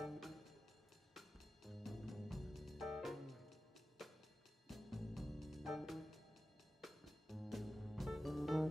Thank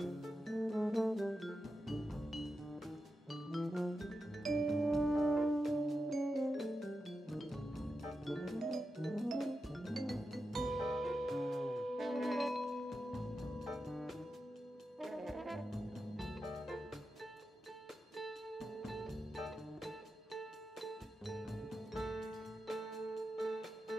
you.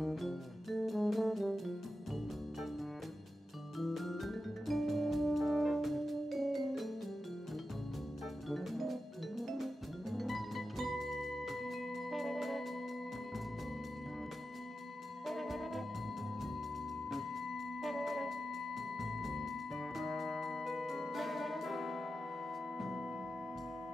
Thank you.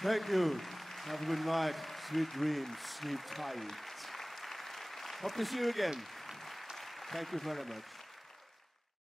Thank you. Have a good night. Sweet dreams. Sleep tight. Hope to see you again. Thank you very much.